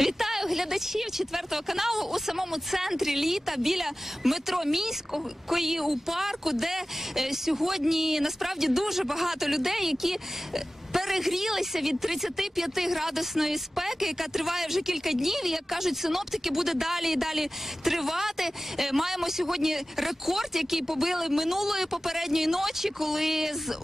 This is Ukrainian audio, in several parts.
Вітаю глядачів четвертого каналу у самому центрі літа біля метро Мінської у парку, де е, сьогодні насправді дуже багато людей, які е, перегрілися від 35 градусної спеки, яка триває вже кілька днів. І як кажуть синоптики, буде далі і далі тривати. Е, Маємо сьогодні рекорд, який побили минулої попередньої ночі, коли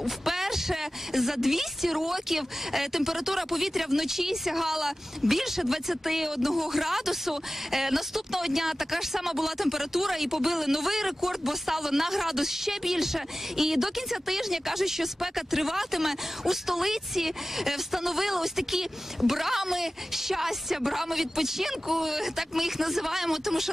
вперше за 200 років е, температура повітря вночі сягала більше 21 градусу. Е, Наступного дня така ж сама була температура, і побили новий рекорд, бо стало на градус ще більше. І до кінця тижня кажуть, що спека триватиме у столиці. е, Встановили ось такі брами щастя, брами відпочинку. Так ми їх називаємо, тому що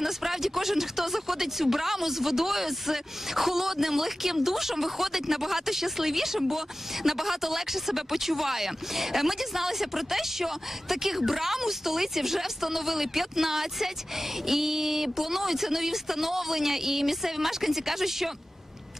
насправді кожен, хто заходить цю браму з водою, з холодним легким душем, виходить набагато щасливішим, бо набагато легше себе почуває. Е, Ми дізналися про те, що таких брам у столиці вже встановили 15 і плануються нові встановлення. І місцеві мешканці кажуть, що.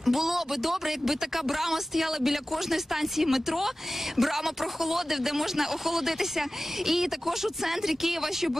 Було би добре, якби така брама стояла біля кожної станції метро, брама прохолодив, де можна охолодитися, і також у центрі Києва, щоб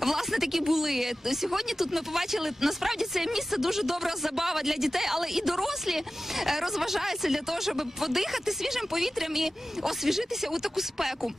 власне такі були. Сьогодні тут ми побачили насправді це місце дуже добра забава для дітей, але і дорослі е, розважаються для того, щоб подихати свіжим повітрям і освіжитися у таку спеку.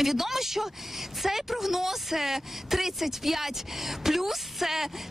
Відомо, що цей прогноз е, 35 плюс це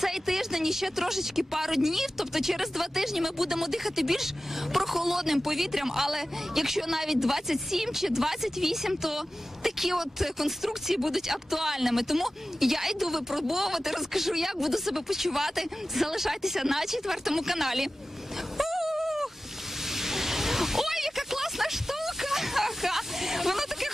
цей тиждень і ще трошечки пару днів. Тобто через два тижні ми будемо дихати більш прохолодним повітрям. Але якщо навіть 27 чи 28, то такі от е, конструкції будуть актуальними. Тому я йду випробовувати, розкажу, як буду себе почувати. Залишайтеся на четвертому каналі.